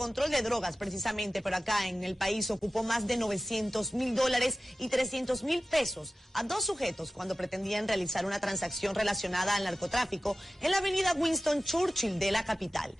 control de drogas, precisamente, pero acá en el país ocupó más de 900 mil dólares y 300 mil pesos a dos sujetos cuando pretendían realizar una transacción relacionada al narcotráfico en la avenida Winston Churchill de la capital.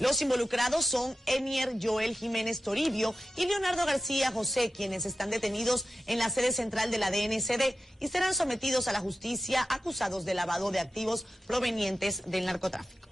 Los involucrados son Enier Joel Jiménez Toribio y Leonardo García José, quienes están detenidos en la sede central de la DNCD y serán sometidos a la justicia acusados de lavado de activos provenientes del narcotráfico.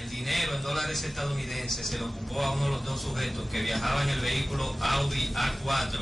El dinero en dólares estadounidenses se lo ocupó a uno de los dos sujetos que viajaba en el vehículo Audi A4,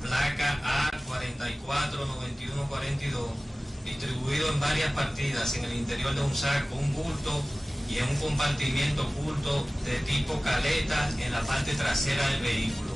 placa A449142, distribuido en varias partidas en el interior de un saco, un bulto y en un compartimiento oculto de tipo caleta en la parte trasera del vehículo.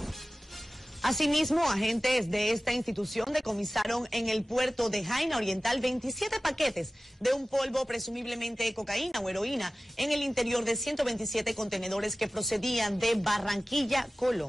Asimismo, agentes de esta institución decomisaron en el puerto de Jaina Oriental 27 paquetes de un polvo presumiblemente cocaína o heroína en el interior de 127 contenedores que procedían de Barranquilla, Colombia.